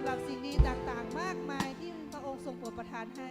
ำหรับสิ่งดีต่างๆ มากมายที่พระองค์ทรงโปรดประทานให้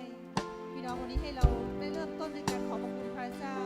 พี่น้องวันนี้ให้เราได้เริ่มต้นในการขอบคุณพระเจ้า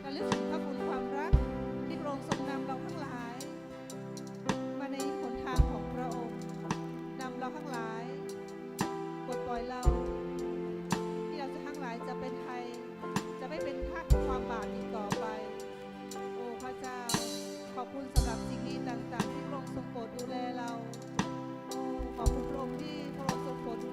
และลึกถึงพระคุณความรัก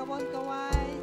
I won't go away.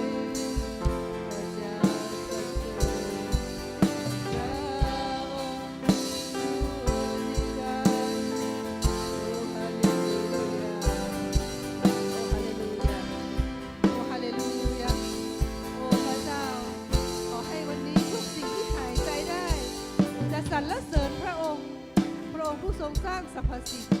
Así.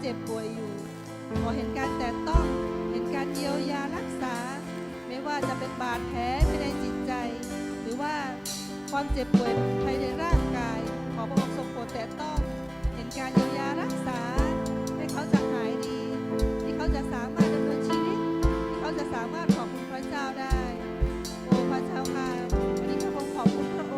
เจ็บป่วยอยู่ ขอเห็นการแต่ต้องเห็นการเยียวยารักษา ไม่ว่าจะเป็นบาดแผลภายในจิตใจ หรือว่าความเจ็บป่วยภายในร่าง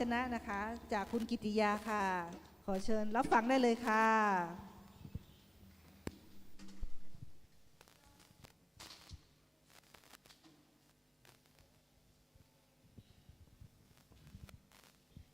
จนะนะคะ จากคุณกิติยาค่ะ ขอเชิญรับฟังได้เลยค่ะ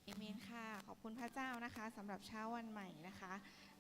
เอเมนค่ะ ขอบคุณพระเจ้านะคะสำหรับเช้าวันใหม่นะคะ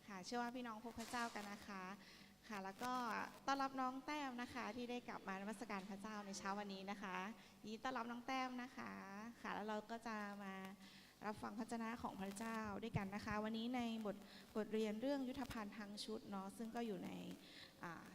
ค่ะ เชื่อว่าพี่น้องพบพระเจ้ากันนะคะค่ะ แล้วก็ต้อนรับน้องแต้มนะคะที่ได้กลับมานมัสการพระเจ้าในเช้าวันนี้นะคะยินดีต้อนรับน้องแต้มนะคะค่ะแล้วเราก็จะมารับฟังพระเจ้าของพระเจ้าด้วยกันนะคะ วันนี้ในบทบทเรียนเรื่องยุทธภัณฑ์ทางชุดเนาะซึ่งก็อยู่ใน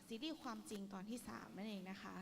ซีรีส์ความจริงตอนที่สามนั่นเองนะคะ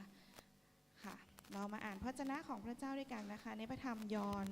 ค่ะเรามาอ่านพระเจ้าของพระเจ้าด้วยกันนะคะ ในพระธรรมยอห์น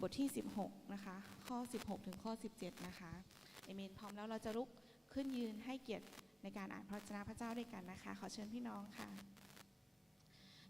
บทที่ 16 นะคะ ข้อ 16 ถึงข้อ 17 นะคะเอเมนพร้อมแล้วเราจะลุกขึ้นยืนให้เกียรติ ในการอ่านพระวจนะพระเจ้าด้วยกันนะคะ ขอเชิญพี่น้องค่ะ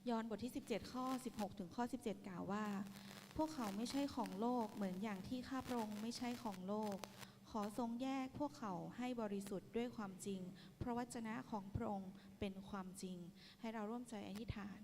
ยอห์นบทที่ 17 ข้อ 16 ถึงข้อ 17 กล่าวว่า พวกเขาไม่ใช่ของโลกเหมือนอย่างที่ข้าพระองค์ไม่ใช่ของโลก ขอทรงแยกพวกเขาให้บริสุทธิ์ด้วยความจริงเพราะวจนะของพระองค์เป็นความจริง ให้เราร่วมใจอธิษฐาน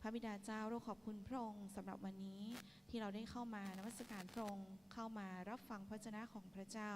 พระบิดาเจ้าเราขอบคุณพระองค์สำหรับวันนี้ ที่เราได้เข้ามานมัสการพระองค์เข้ามารับฟังพระวจนะของพระเจ้า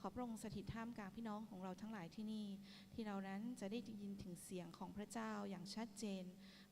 ขอพระองค์สถิตท่ามกลางพี่น้องของเราทั้งหลายที่นี่ ที่เรานั้นจะได้ยินถึงเสียงของพระเจ้าอย่างชัดเจน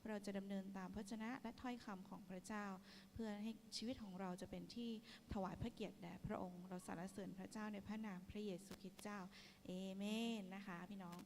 เราจะดำเนินตามพระวจนะและถ้อยคำของพระเจ้า เพื่อให้ชีวิตของเราจะเป็นที่ถวายพระเกียรติแด่พระองค์ เราสรรเสริญพระเจ้าในพระนามพระเยซูคริสต์เจ้าเอเมนนะคะพี่น้อง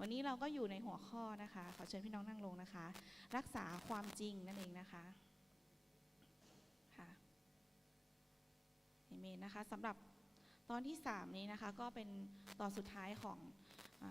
วันนี้เราก็อยู่ในหัวข้อนะคะ ขอเชิญพี่น้องนั่งลงนะคะ รักษาความจริงนั่นเองนะคะ เอเมนนะคะสำหรับตอนที่ 3 นี้นะคะก็เป็นตอนสุดท้ายของอ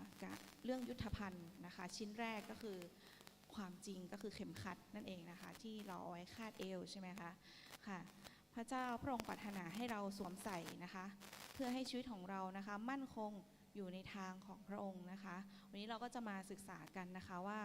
เรื่องยุทธภัณฑ์นะคะชิ้นแรกก็คือความจริงก็คือเข็มขัดนั่นเองนะคะที่เราเอาไว้คาดเอวใช่ไหมคะค่ะพระเจ้าพระองค์ปรารถนาให้เราสวมใส่นะคะ เพื่อให้ชีวิตของเรานะคะมั่นคงอยู่ในทางของพระองค์นะคะ วันนี้เราก็จะมาศึกษากันนะคะว่า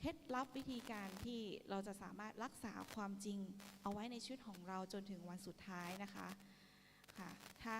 เคล็ดลับวิธีการที่เราจะสามารถรักษาความจริงเอาไว้ในชีวิตของเราจนถึงวันสุดท้ายนะคะค่ะถ้า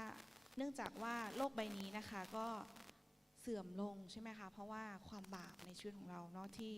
เนื่องจากว่าโลกใบนี้นะคะก็เสื่อมลงใช่ไหมคะเพราะว่าความบาปในชีวิตของเราเนาะที่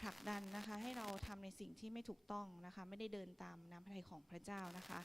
ผลักดันนะคะให้เราทำในสิ่งที่ไม่ถูกต้องนะคะไม่ได้เดินตามน้ำพระทัยของพระเจ้านะคะ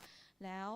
แล้ว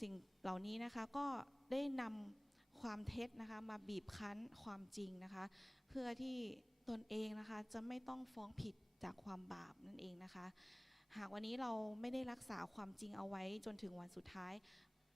สิ่งเหล่านี้นะคะก็ได้นำความเท็จนะคะมาบีบคั้นความจริงนะคะ เพื่อที่ ตนเองนะคะจะไม่ต้องฟ้องผิดจากความบาปนั่นเองนะคะ หากวันนี้เราไม่ได้รักษาความจริงเอาไว้จนถึงวันสุดท้าย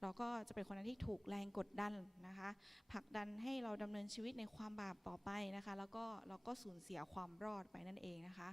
เราก็จะเป็นคนนั้นที่ถูกแรงกดดันนะคะผลักดันให้เราดำเนินชีวิตในความบาปต่อไปนะคะ แล้วก็เราก็สูญเสียความรอดไปนั่นเองนะคะ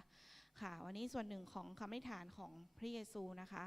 ค่ะวันนี้ส่วนหนึ่งของคำอธิษฐานของพระเยซูนะคะ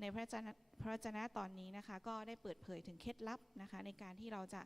ในพระเจนะพระจนะตอนนี้นะคะ ก็ได้เปิดเผยถึงเคล็ดลับนะคะ ในการที่เราจะ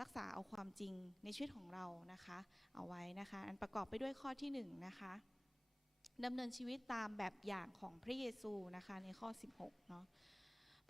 รักษาเอาความจริงในชีวิตของเรานะคะ เอาไว้นะคะ อันประกอบไปด้วยข้อที่หนึ่งนะคะดำเนินชีวิตตามแบบอย่างของพระเยซูนะคะในข้อ 16เนาะ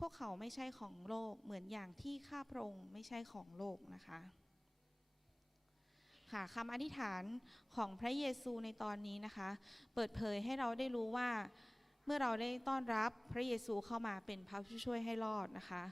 พวกเขาไม่ใช่ของโลกเหมือนอย่างที่ข้าพระองค์ไม่ใช่ของโลกนะคะค่ะคำอธิษฐานของพระเยซูในตอนนี้นะคะ เปิดเผยให้เราได้รู้ว่าเมื่อเราได้ต้อนรับพระเยซูเข้ามาเป็นพระผู้ช่วยให้รอดนะคะ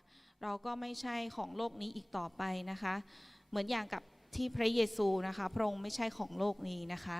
เราก็ไม่ใช่ของโลกนี้อีกต่อไปนะคะ เหมือนอย่างกับที่พระเยซูนะคะพระองค์ไม่ใช่ของโลกนี้นะคะ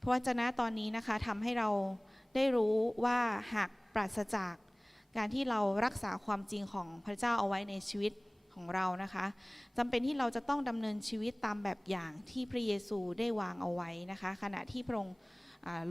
พระวจนะตอนนี้นะคะทำให้เราได้รู้ว่าหากปราศจากการที่เรารักษาความจริงของพระเจ้าเอาไว้ในชีวิตของเรานะคะจำเป็นที่เราจะต้องดำเนินชีวิตตามแบบอย่างที่พระเยซูได้วางเอาไว้นะคะ ขณะที่พระองค์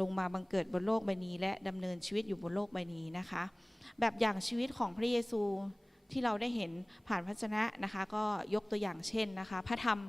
ลงมาบังเกิดบนโลกใบนี้ และดำเนินชีวิตอยู่บนโลกใบนี้นะคะ แบบอย่างชีวิตของพระเยซู ที่เราได้เห็นผ่านพระชนะนะคะก็ยกตัวอย่างเช่นนะคะ พระธรรม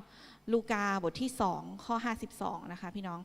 ลูกาบทที่ 2 ข้อ 52 นะคะพี่น้อง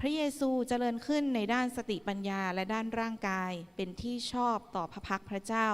พระเยซูเจริญขึ้นในด้านสติปัญญาและด้านร่างกายเป็นที่ชอบต่อพระพักพระเจ้า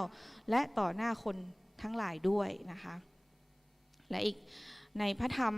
และต่อหน้าคนทั้งหลายด้วยนะคะ และอีกในพระธรรม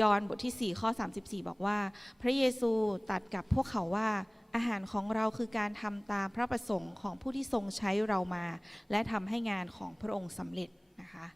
ยอห์นบทที่ 4 ข้อ 34 บอกว่า พระเยซูตัดกับพวกเขาว่า อาหารของเราคือการทำตามพระประสงค์ของผู้ที่ทรงใช้เรามา และทำให้งานของพระองค์สำเร็จนะคะ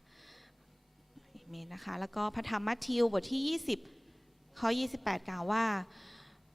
เอเมนนะคะ แล้วก็พระธรรมมัทธิวบทที่ 20ข้อ28 กล่าวว่า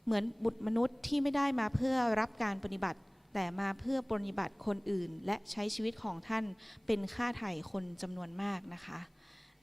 เหมือนบุตรมนุษย์ที่ไม่ได้มาเพื่อรับการปฏิบัติ แต่มาเพื่อปฏิบัติคนอื่น และใช้ชีวิตของท่านเป็นค่าไถ่คนจำนวนมากนะคะ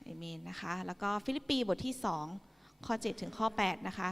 เอเมนนะคะ แล้วก็ฟิลิปปีบทที่ 2 ข้อ 7 ถึงข้อ 8 นะคะ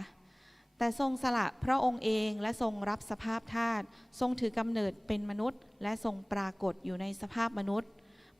แต่ทรงสละพระองค์เองและทรงรับสภาพทาสทรงถือกำเนิดเป็นมนุษย์ และทรงปรากฏอยู่ในสภาพมนุษย์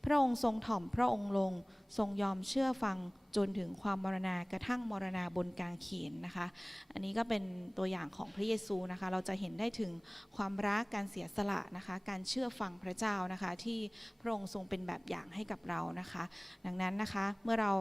พระองค์ทรงถ่อมพระองค์ลง ทรงยอมเชื่อฟังจนถึงความมรณากระทั่งมรณาบนกางเขนนะคะ อันนี้ก็เป็นตัวอย่างของพระเยซูนะคะ เราจะเห็นได้ถึงความรักการเสียสละนะคะ การเชื่อฟังพระเจ้านะคะ ที่พระองค์ทรงเป็นแบบอย่างให้กับเรานะคะ ดังนั้นนะคะเมื่อเรา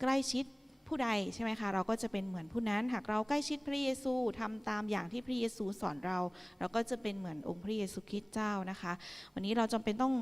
ใกล้ชิด ผู้ใดใช่ไหมคะเราก็จะเป็นเหมือนผู้นั้นหากเราใกล้ชิดพระเยซูทำตามอย่างที่พระเยซูสอนเรา เราก็จะเป็นเหมือนองค์พระเยซูคริสต์เจ้านะคะ วันนี้เราจำเป็นต้อง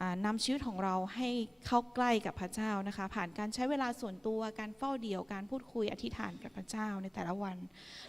อานำชีวิตของเราให้เข้าใกล้กับพระเจ้านะคะ ผ่านการใช้เวลาส่วนตัวการเฝ้าเดี่ยวการพูดคุยอธิษฐานกับพระเจ้าในแต่ละวัน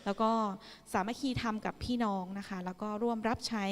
แล้วก็สามัคคีทำกับพี่น้องนะคะ แล้วก็ร่วมรับใช้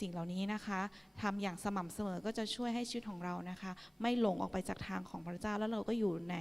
สิ่งเหล่านี้นะคะทำอย่างสม่ำเสมอก็จะช่วยให้ชีวิตของเรานะคะ ไม่หลงออกไปจากทางของพระเจ้าแล้วเราก็อยู่ใน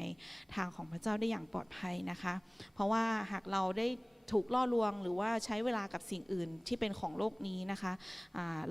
ทางของพระเจ้าได้อย่างปลอดภัยนะคะ เพราะว่าหากเราได้ ถูกล่อลวง หรือว่าใช้เวลากับสิ่งอื่นที่เป็นของโลกนี้นะคะ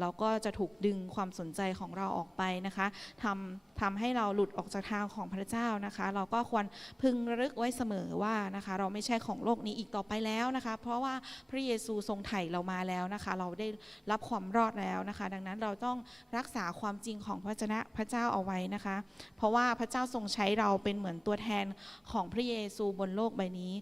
เราก็จะถูกดึงความสนใจของเราออกไปนะคะทำทำให้เราหลุดออกจากทางของพระเจ้านะคะ เราก็ควรพึงระลึกไว้เสมอว่านะคะ เราไม่ใช่ของโลกนี้อีกต่อไปแล้วนะคะ เพราะว่าพระเยซูทรงไถ่เรามาแล้วนะคะ เราได้รับความรอดแล้วนะคะ ดังนั้นเราต้องรักษาความจริงของพระเจ้าพระเจ้าเอาไว้นะคะ เพราะว่าพระเจ้าทรงใช้เราเป็นเหมือนตัวแทนของพระเยซูบนโลกใบนี้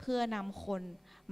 เพื่อนำคน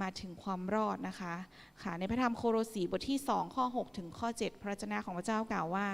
มาถึงความรอดนะคะค่ะในพระธรรมโคโรสีบทที่ 2 ข้อ 6 ถึงข้อ 7 พระวจนะของพระเจ้ากล่าวว่า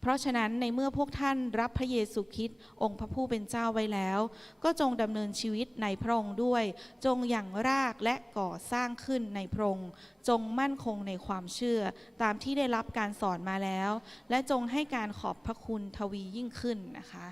เพราะฉะนั้นในเมื่อพวกท่านรับพระเยซูคริสต์องค์พระผู้เป็นเจ้าไว้แล้ว ก็จงดำเนินชีวิตในพระองค์ด้วย จงอย่างรากและก่อสร้างขึ้นในพระองค์จงมั่นคงในความเชื่อ ตามที่ได้รับการสอนมาแล้ว และจงให้การขอบพระคุณทวียิ่งขึ้นนะคะ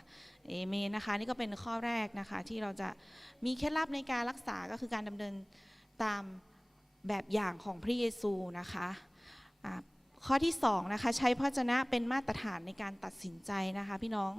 เอเมนนะคะนี่ก็เป็นข้อแรกนะคะที่เราจะมีเคล็ดลับในการรักษาก็คือการดำเนินตามแบบอย่างของพระเยซูนะคะอ่าข้อที่สองนะคะใช้พระวจนะเป็นมาตรฐานในการตัดสินใจนะคะพี่น้อง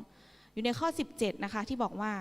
อยู่ในข้อ 17นะคะที่บอกว่า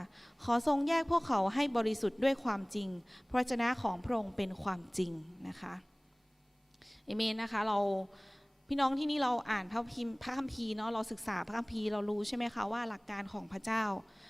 ขอทรงแยกพวกเขาให้บริสุทธิ์ด้วยความจริง พระวจนะของพระองค์เป็นความจริงนะคะเอเมนนะคะเรา พี่น้องที่นี่เราอ่านพระพิมพระคัมภีร์เนาะเราศึกษาพระคัมภีร์เรารู้ใช่ไหมคะว่าหลักการของพระเจ้า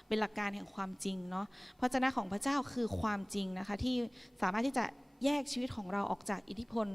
เป็นหลักการแห่งความจริงเนาะพระวจนะของพระเจ้าคือความจริงนะคะ ที่สามารถที่จะแยกชีวิตของเราออกจากอิทธิพล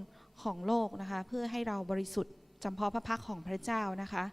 ของโลกนะคะ เพื่อให้เราบริสุทธิ์จำเพาะพระพักของพระเจ้านะคะ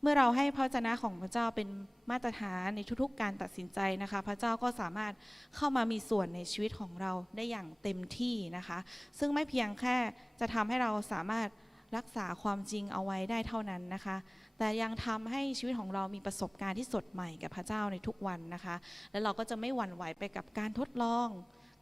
เมื่อเราให้พระวจนะของพระเจ้าเป็นมาตรฐานในทุกๆ การตัดสินใจนะคะ พระเจ้าก็สามารถเข้ามามีส่วนในชีวิตของเราได้อย่างเต็มที่นะคะ ซึ่งไม่เพียงแค่จะทำให้เราสามารถ รักษาความจริงเอาไว้ได้เท่านั้นนะคะ แต่ยังทำให้ชีวิตของเรามีประสบการณ์ที่สดใหม่กับพระเจ้าในทุกวันนะคะ และเราก็จะไม่หวั่นไหวไปกับการทดลอง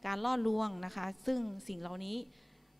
การล่อลวงนะคะ ซึ่งสิ่งเหล่านี้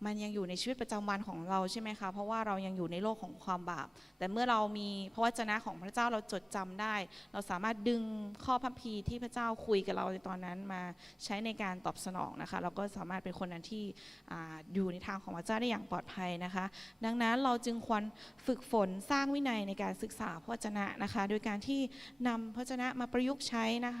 มันยังอยู่ในชีวิตประจำวันของเราใช่ไหมคะ เพราะว่าเรายังอยู่ในโลกของความบาป แต่เมื่อเรามีพระวจนะของพระเจ้าเราจดจำได้ เราสามารถดึงข้อพระพีที่พระเจ้าคุยกับเราในตอนนั้นมาใช้ในการตอบสนองนะคะ เราก็สามารถเป็นคนนั้นที่ออยู่ในทางของพระเจ้าได้อย่างปลอดภัยนะคะ ดังนั้นเราจึงควรฝึกฝนสร้างวินัยในการศึกษาพระวจนะนะคะ โดยการที่นำพระวจนะมาประยุกต์ใช้นะค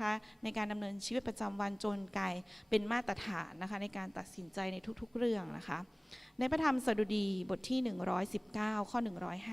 ะ ในการดำเนินชีวิตประจำวันจนกลายเป็นมาตรฐานนะคะ ในการตัดสินใจในทุกๆเรื่องนะคะในพระธรรมสดุดีบทที่ 119 ข้อ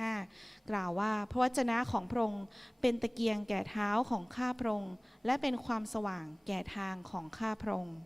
105 กล่าวว่า พระวจนะของพระองค์เป็นตะเกียงแก่เท้าของข้าพระองค์และเป็นความสว่างแก่ทางของข้าพระองค์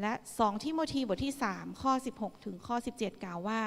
และ2ทิโมธีบทที่ 3 ข้อ 16 ถึงข้อ 17 กล่าวว่า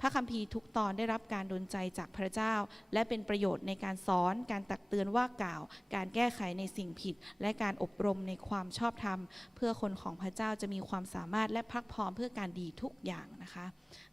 พระคัมภีร์ทุกตอนได้รับการดลใจจากพระเจ้า และเป็นประโยชน์ในการสอน การตักเตือนว่ากล่าว การแก้ไขในสิ่งผิด และการอบรมในความชอบธรรม เพื่อคนของพระเจ้าจะมีความสามารถและพักพร้อมเพื่อการดีทุกอย่างนะคะ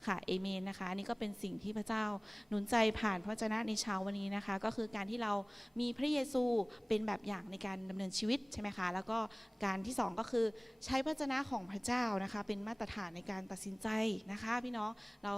ค่ะเอเมนนะคะนี่ก็เป็นสิ่งที่พระเจ้าหนุนใจผ่านพระเจ้าในเช้าวันนี้นะคะ ก็คือการที่เรามีพระเยซูเป็นแบบอย่างในการดำเนินชีวิตใช่ไหมคะแล้วก็การที่สองก็คือใช้พระเจ้าของพระเจ้านะคะ เป็นมาตรฐานในการตัดสินใจนะคะ พี่น้องเรา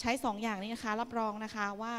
ใช้สองอย่างนี้นะคะ รับรองนะคะว่า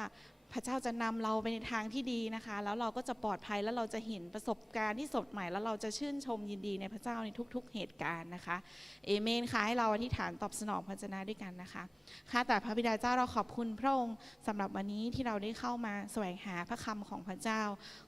พระเจ้าจะนำเราไปในทางที่ดีนะคะ แล้วเราก็จะปลอดภัยแล้วเราจะเห็นประสบการณ์ที่สดใหม่ แล้วเราจะชื่นชมยินดีในพระเจ้าในทุก ๆ เหตุการณ์นะคะเอเมนค่ะให้เราอธิษฐานตอบสนองพระวจนะด้วยกันนะคะค่ะแต่พระบิดาเจ้าเราขอบคุณพระองค์สำหรับวันนี้ที่เราได้เข้ามาแสวงหาพระคำของพระเจ้า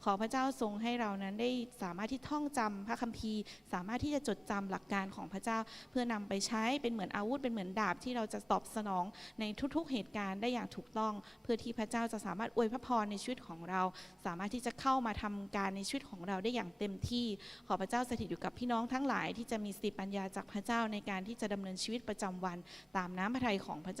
ขอพระเจ้าทรงให้เรานั้นได้สามารถที่ท่องจำพระคัมภีร์ สามารถที่จะจดจำหลักการของพระเจ้า เพื่อนำไปใช้เป็นเหมือนอาวุธเป็นเหมือนดาบที่เราจะตอบสนองในทุกๆเหตุการณ์ได้อย่างถูกต้อง เพื่อที่พระเจ้าจะสามารถอวยพระพรในชีวิตของเรา สามารถที่จะเข้ามาทำการในชีวิตของเราได้อย่างเต็มที่ ขอพระเจ้าสถิตอยู่กับพี่น้องทั้งหลาย ที่จะมีสติปัญญาจากพระเจ้าในการที่จะดำเนินชีวิตประจำวัน ตามน้ำพระทัยของพระเ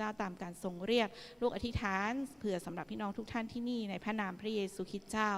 จ้าตามการทรงเรียก ลูกอธิษฐานเผื่อสำหรับพี่น้องทุกท่านที่นี่ในพระนามพระเยซูคริสต์เจ้า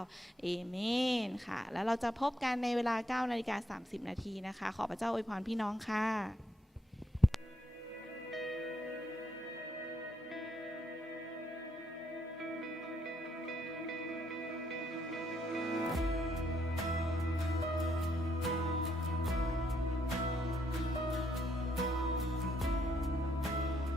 เอเมนค่ะ แล้วเราจะพบกันในเวลา9นาฬิกา30 นาทีนะคะ ขอพระเจ้าอวยพรพี่น้องค่ะ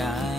บ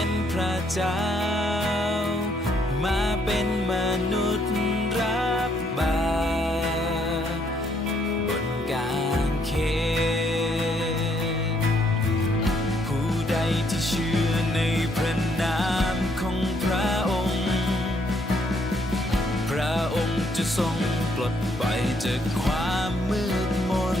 จะทรงปลดปล่อยจากความมืดมน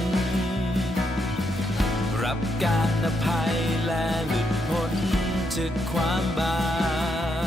รับการอภัยและหลุดพ้นจากความบา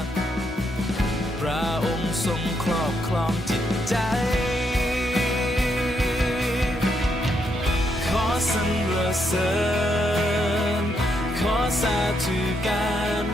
ปพระองค์ทรงครอบครองจิตใจ ขอสรรเสริญขอสาธุการ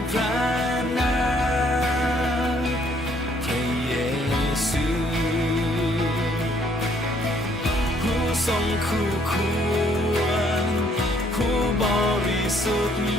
ทรงคู่ควรผู้บริสุทธิ์